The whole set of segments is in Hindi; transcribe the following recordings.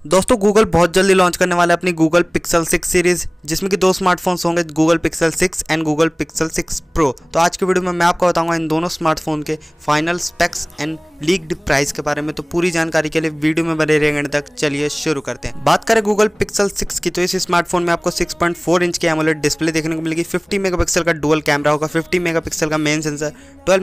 दोस्तों गूगल बहुत जल्दी लॉन्च करने वाला है अपनी गूगल पिक्सल 6 सीरीज़ जिसमें कि दो स्मार्टफोन्स होंगे Google Pixel 6 and Google Pixel 6 pro तो आज के वीडियो में मैं आपको बताऊँगा इन दोनों स्मार्टफ़ोन के final specs and leaked price के बारे में तो पूरी जानकारी के लिए वीडियो में बने रहेंगे तक। चलिए शुरू करते हैं। बात करें गूगल पिक्सल 6 की तो इस स्मार्टफ़ोन में आपको 6.4 इंच की एमोलेड डिस्प्ले देखने को मिलेगी। 50 मेगापिक्सल का डुअल कैमरा होगा 50 मेगापिक्सल का मेन सेंसर 12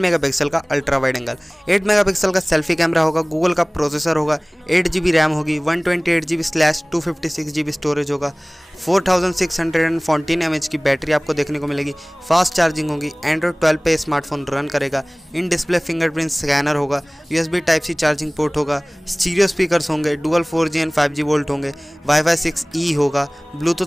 मेगापिक्सल का अल्ट्रा वाइड एंगल 8 मेगापिक्सल का सेल्फी कैमरा होगा गूगल का प्रोसेसर होगा एट जी रैम होगी one twenty eight G slash two fifty six G storage होगा four thousand six hundred and fourteen M H की बैटरी आपको देखने को मिलेगी। फास्ट चार्जिंग होगी एंड्रॉइड ट्वेल्व पे स्मार्टफ़ोन रन करेगा इन डिस्प्ले फिंगरप्रिंट स्कैनर होगा USB type C charging port होगा स्टीरियो स्पीकर्स होंगे dual four G and five G VoLTE होंगे वाई फाई सिक्स ई होगा ब्लूटूथ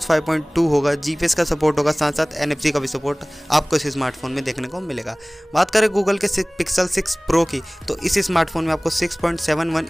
फाइव पॉइंट टू होगा जी पी एस का सपोर्ट होगा साथ साथ एन का भी सपोर्ट आपको इस स्मार्टफ़ोन में देखने को मिलेगा। बात करें गूगल के पिक्सल सिक्स प्रो की तो इस स्मार्टफ़ोन में आपको सिक्स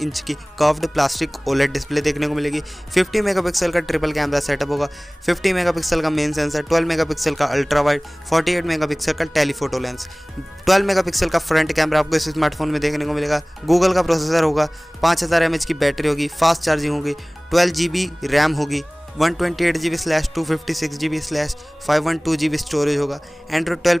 इंच की कर्व्ड प्लास्टिक ओलेट डिस्प्ले देखने को मिलेगी फिफ्टी मेगापिक्सल का ट्रिपल कैमरा सेटअप होगा फिफ्टी मेगापिक्सल का मेन सेंसर ट्वेल्व मेगापिक्सल का ultra wide forty eight megapixel का टेलीफोटो लेंस ट्वेल्व मेगापिक्सल का फ्रंट कैमरा आपको इस स्मार्टफ़ोन में देखने को मिलेगा गूगल का प्रोसेसर होगा, पाँच हज़ार एम की बैटरी होगी, फास्ट चार्जिंग होगी, ट्वेल्व जी रैम होगी, one twenty eight G B slash two fifty six G B slash five one two G B storage होगा एंड्रॉड ट्वेल्व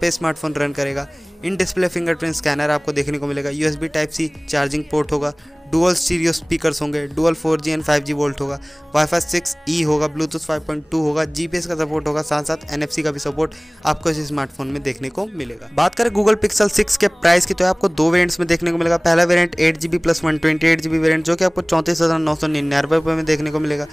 पे स्मार्टफ़ोन रन करेगा इन डिस्प्ले फिंगरप्रिंट स्कैनर आपको देखने को मिलेगा U S B type C charging port होगा डुअल स्टीरियो स्पीकर्स होंगे, dual four G and five G VoLTE होगा, वाईफाई सिक्स ई होगा, ब्लूटूथ फाइव पॉइंट टू होगा, जीपीएस का सपोर्ट होगा साथ साथ एनएफसी का भी सपोर्ट आपको इस स्मार्टफ़ोन में देखने को मिलेगा। बात करें गूगल पिक्सल सिक्स के प्राइस की तो आपको दो वेरियंट्स में देखने को मिलेगा। पहला variant eight G plus one twenty eight G जो कि आपको चौंतीस हज़ार नौ सौ निन्यानवे रुपये में देखने को मिलेगा।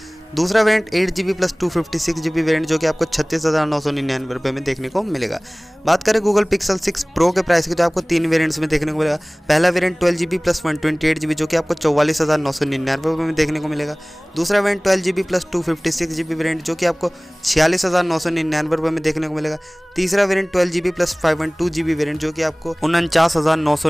दूसरा variant eight G plus two fifty six G variant जो कि आपको छत्तीस हज़ार नौ सौ निन्यानवे रुपये में देखने को मिलेगा। बात करें गूगल पिक्सल सिक्स प्रो के प्राइस की तो आपको तीन वेरियंट्स में देखने को मिलेगा। पहला variant twelve G plus one twenty eight G जो कि आपको चौवालीस हज़ार नौ सौ निन्यानवे रुपये में देखने को मिलेगा। दूसरा variant twelve G B plus two fifty six G B variant जो कि आपको छियालीस हज़ार नौ सौ निन्यानवे रुपये में देखने को मिलेगा। तीसरा variant twelve G B plus five one two G B variant जो कि आपको उनचास हज़ार नौ सौ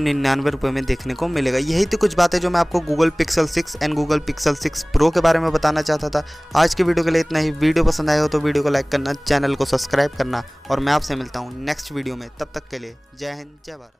निन्यानवे रुपये में देखने को मिलेगा। यही तो कुछ बातें जो मैं आपको Google Pixel six and Google Pixel six pro के बारे में बताना चाहता था। आज के वीडियो के लिए इतना ही। वीडियो पसंद आया हो तो वीडियो को लाइक करना, चैनल को सब्सक्राइब करना और मैं आपसे मिलता हूँ नेक्स्ट वीडियो में। तब तक के लिए जय हिंद, जय भारत।